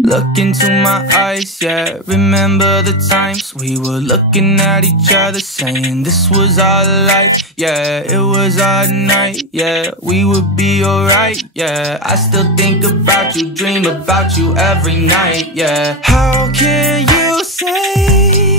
Look into my eyes, yeah. Remember the times we were looking at each other, saying this was our life, yeah. It was our night, yeah. We would be alright, yeah. I still think about you, dream about you every night, yeah. How can you say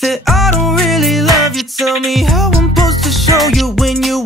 that I don't really love you? Tell me how I'm supposed to show you when you're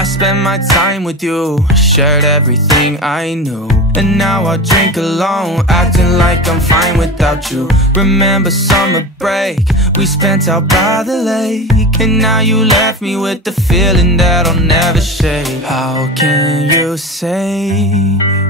I spent my time with you, shared everything I knew. And now I drink alone, acting like I'm fine without you. Remember summer break, we spent out by the lake. And now you left me with the feeling that I'll never shake. How can you say?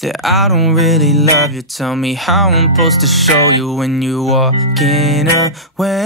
That I don't really love you. Tell me how I'm supposed to show you when you walking away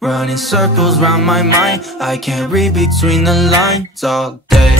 Running circles round my mind. I can't read between the lines all day.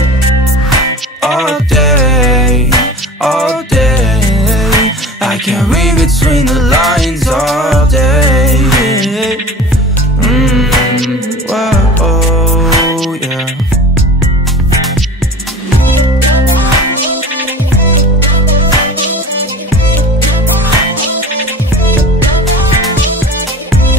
All day, all day. I can't read between the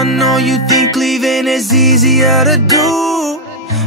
I know you think leaving is easier to do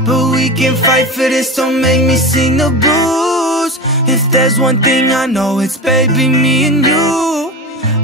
But we can fight for this, don't make me sing the blues. If there's one thing I know, it's baby, me and you.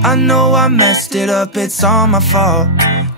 I know I messed it up, it's all my fault.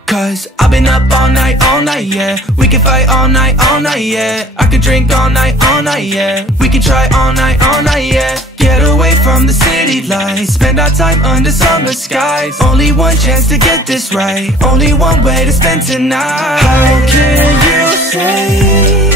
Cause I've been up all night, all night, yeah. We can fight all night, all night, yeah. I could drink all night, all night, yeah. We can try all night, all night, yeah Get away from the city lights. Spend our time under summer skies. Only one chance to get this right. Only one way to spend tonight. How can you say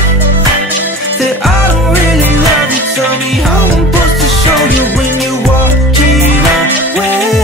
That I don't really love you? Tell me how I'm supposed to show you When you walking away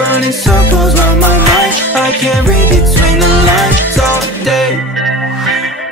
Running circles round my mind. I can't read between the lines all day,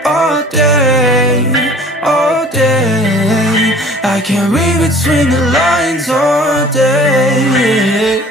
all day, can't read between the lines all day.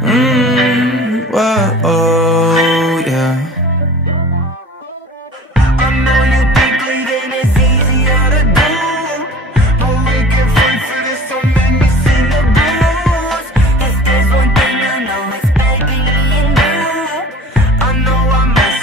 Mmm, whoa, oh, yeah.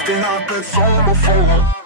It up, it's all before.